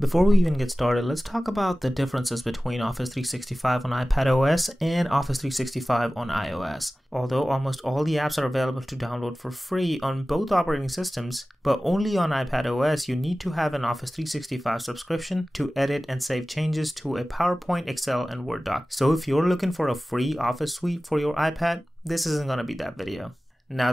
Before we even get started, let's talk about the differences between Office 365 on iPadOS and Office 365 on iOS. Although almost all the apps are available to download for free on both operating systems, but only on iPadOS, you need to have an Office 365 subscription to edit and save changes to a PowerPoint, Excel, and Word doc. So if you're looking for a free Office suite for your iPad, this isn't going to be that video. Now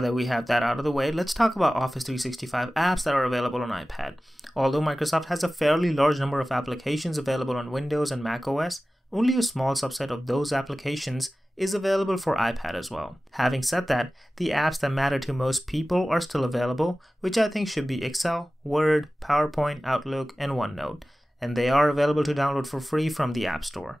that we have that out of the way, let's talk about Office 365 apps that are available on iPad. Although Microsoft has a fairly large number of applications available on Windows and macOS, only a small subset of those applications is available for iPad as well. Having said that, the apps that matter to most people are still available, which I think should be Excel, Word, PowerPoint, Outlook, and OneNote, and they are available to download for free from the App Store.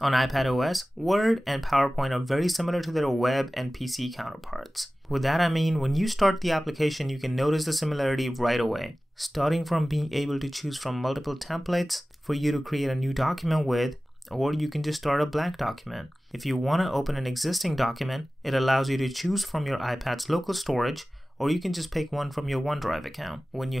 On iPad OS, Word and PowerPoint are very similar to their web and PC counterparts. With that I mean, when you start the application, you can notice the similarity right away. Starting from being able to choose from multiple templates for you to create a new document with, or you can just start a blank document. If you want to open an existing document, it allows you to choose from your iPad's local storage or you can just pick one from your OneDrive account. When you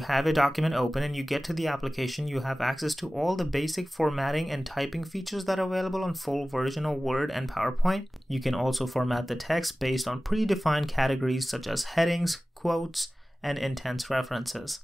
have a document open and you get to the application, you have access to all the basic formatting and typing features that are available on full version of Word and PowerPoint. You can also format the text based on predefined categories such as headings, quotes, and intense references.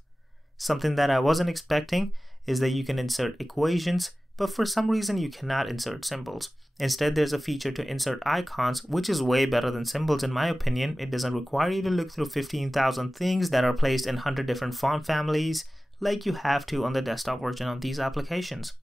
Something that I wasn't expecting is that you can insert equations, but for some reason you cannot insert symbols. Instead, there's a feature to insert icons, which is way better than symbols in my opinion. It doesn't require you to look through 15,000 things that are placed in 100 different font families like you have to on the desktop version of these applications.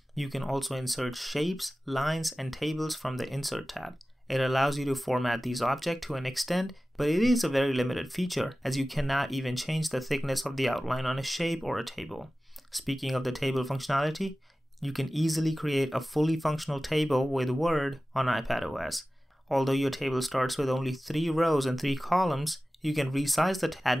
You can also insert shapes, lines, and tables from the Insert tab. It allows you to format these objects to an extent, but it is a very limited feature as you cannot even change the thickness of the outline on a shape or a table. Speaking of the table functionality, you can easily create a fully functional table with Word on iPadOS. Although your table starts with only three rows and three columns, you can resize the add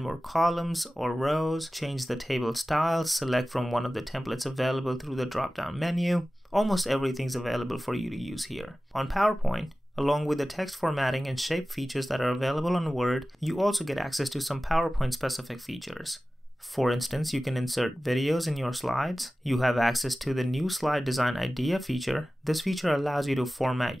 more columns or rows, change the table style, select from one of the templates available through the drop-down menu. Almost everything's available for you to use here. On PowerPoint, along with the text formatting and shape features that are available on Word, you also get access to some PowerPoint specific features. For instance, you can insert videos in your slides. You have access to the new slide design idea feature. This feature allows you to format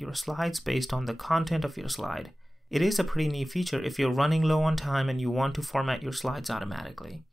your slides based on the content of your slide. It is a pretty neat feature if you're running low on time and you want to format your slides automatically.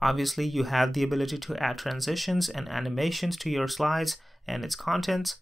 Obviously, you have the ability to add transitions and animations to your slides and its contents.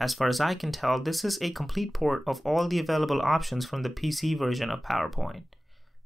As far as I can tell, this is a complete port of all the available options from the PC version of PowerPoint.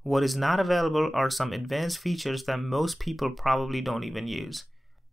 What is not available are some advanced features that most people probably don't even use.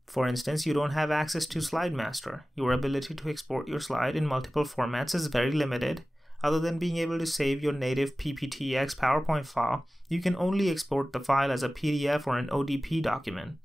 For instance, you don't have access to Slide Master. Your ability to export your slide in multiple formats is very limited. Other than being able to save your native PPTX PowerPoint file, you can only export the file as a PDF or an ODP document.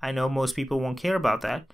I know most people won't care about that.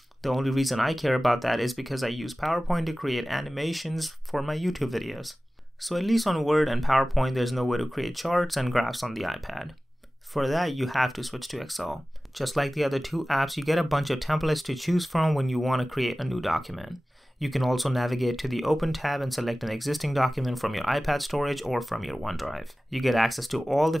The only reason I care about that is because I use PowerPoint to create animations for my YouTube videos. So at least on Word and PowerPoint, there's no way to create charts and graphs on the iPad. For that, you have to switch to Excel. Just like the other two apps, you get a bunch of templates to choose from when you want to create a new document. You can also navigate to the Open tab and select an existing document from your iPad storage or from your OneDrive. You get access to all the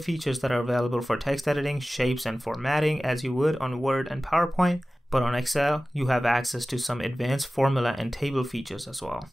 features that are available for text editing, shapes, and formatting as you would on Word and PowerPoint, but on Excel, you have access to some advanced formula and table features as well.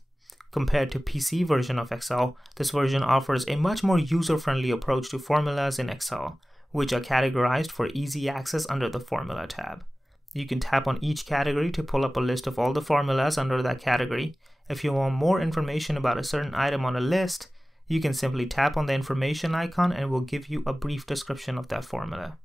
Compared to PC version of Excel, this version offers a much more user-friendly approach to formulas in Excel, which are categorized for easy access under the Formula tab. You can tap on each category to pull up a list of all the formulas under that category. If you want more information about a certain item on a list, you can simply tap on the information icon and it will give you a brief description of that formula.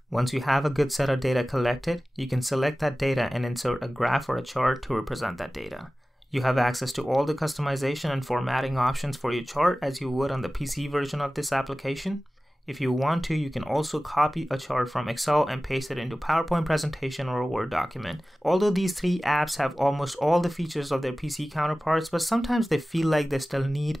Once you have a good set of data collected, you can select that data and insert a graph or a chart to represent that data. You have access to all the customization and formatting options for your chart as you would on the PC version of this application. If you want to, you can also copy a chart from Excel and paste it into PowerPoint presentation or a Word document. Although these three apps have almost all the features of their PC counterparts, but sometimes they feel like they still need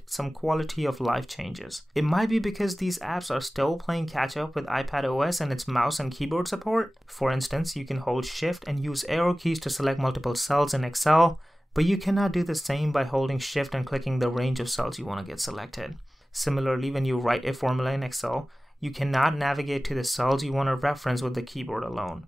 some quality of life changes. It might be because these apps are still playing catch up with iPad OS and its mouse and keyboard support. For instance, you can hold shift and use arrow keys to select multiple cells in Excel, but you cannot do the same by holding shift and clicking the range of cells you want to get selected. Similarly, when you write a formula in Excel, you cannot navigate to the cells you want to reference with the keyboard alone.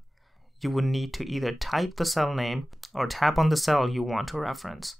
you would need to either type the cell name or tap on the cell you want to reference.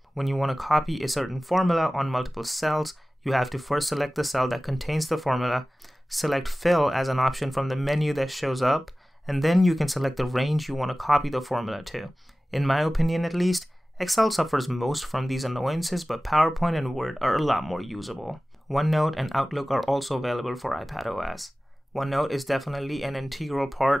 When you want to copy a certain formula on multiple cells, you have to first select the cell that contains the formula, select fill as an option from the menu that shows up, and then you can select the range you want to copy the formula to. In my opinion at least, Excel suffers most from these annoyances, but PowerPoint and Word are a lot more usable. OneNote and Outlook are also available for iPadOS. OneNote is definitely an integral part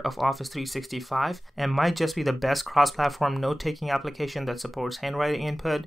of Office 365 and might just be the best cross platform note taking application that supports handwriting input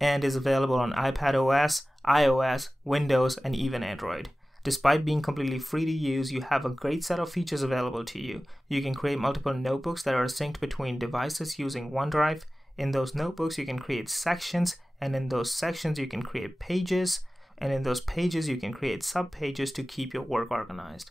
and is available on iPadOS, iOS, Windows, and even Android. Despite being completely free to use, you have a great set of features available to you. You can create multiple notebooks that are synced between devices using OneDrive. In those notebooks, you can create sections, and in those sections, you can create pages, and in those pages, you can create subpages to keep your work organized.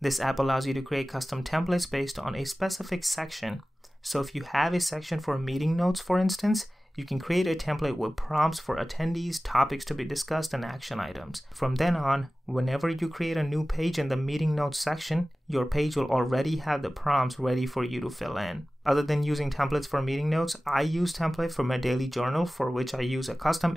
This app allows you to create custom templates based on a specific section. So if you have a section for meeting notes, for instance, you can create a template with prompts for attendees, topics to be discussed, and action items. From then on, whenever you create a new page in the meeting notes section, your page will already have the prompts ready for you to fill in. Other than using templates for meeting notes, I use template for my daily journal for which I use a custom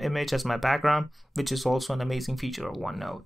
image as my background, which is also an amazing feature of OneNote.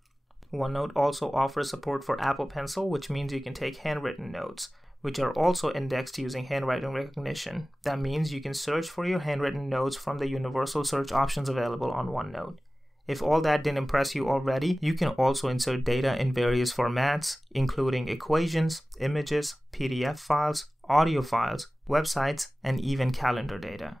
OneNote also offers support for Apple Pencil, which means you can take handwritten notes which are also indexed using handwriting recognition. That means you can search for your handwritten notes from the universal search options available on OneNote. If all that didn't impress you already, you can also insert data in various formats, including equations, images, PDF files, audio files, websites, and even calendar data.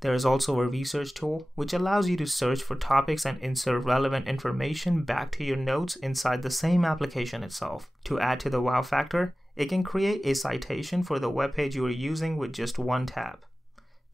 There is also a research tool which allows you to search for topics and insert relevant information back to your notes inside the same application itself. To add to the wow factor, it can create a citation for the webpage you are using with just one tab.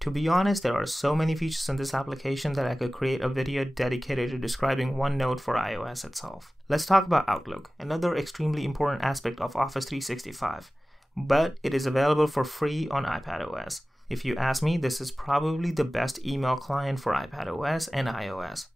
To be honest, there are so many features in this application that I could create a video dedicated to describing OneNote for iOS itself. Let's talk about Outlook, another extremely important aspect of Office 365, but it is available for free on iPadOS. If you ask me, this is probably the best email client for iPadOS and iOS.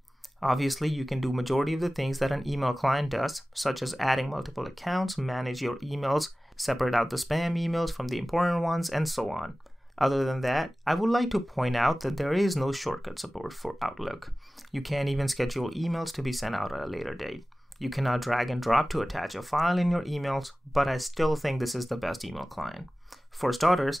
Obviously, you can do majority of the things that an email client does, such as adding multiple accounts, manage your emails, separate out the spam emails from the important ones, and so on. Other than that, I would like to point out that there is no shortcut support for Outlook. You can't even schedule emails to be sent out at a later date. You cannot drag and drop to attach a file in your emails, but I still think this is the best email client. For starters,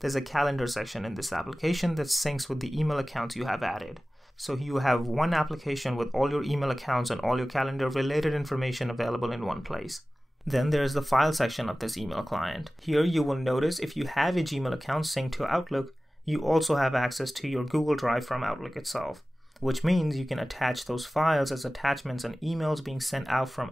there's a calendar section in this application that syncs with the email accounts you have added. So you have one application with all your email accounts and all your calendar related information available in one place. Then there's the file section of this email client. Here you will notice if you have a Gmail account synced to Outlook, you also have access to your Google Drive from Outlook itself, which means you can attach those files as attachments and emails being sent out from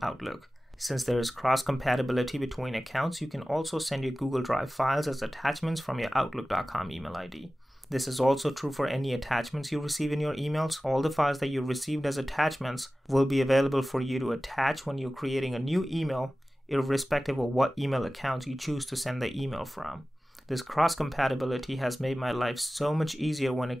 Outlook. Since there is cross compatibility between accounts, you can also send your Google Drive files as attachments from your Outlook.com email ID. This is also true for any attachments you receive in your emails. All the files that you received as attachments will be available for you to attach when you're creating a new email irrespective of what email accounts you choose to send the email from. This cross compatibility has made my life so much easier when it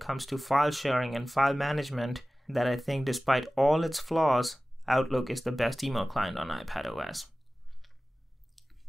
comes to file sharing and file management that I think, despite all its flaws, Outlook is the best email client on iPad OS.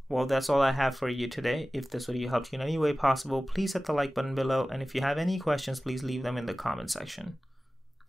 Well, that's all I have for you today. If this video helped you in any way possible, please hit the like button below, and if you have any questions, please leave them in the comment section.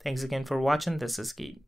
Thanks again for watching. This is Geet.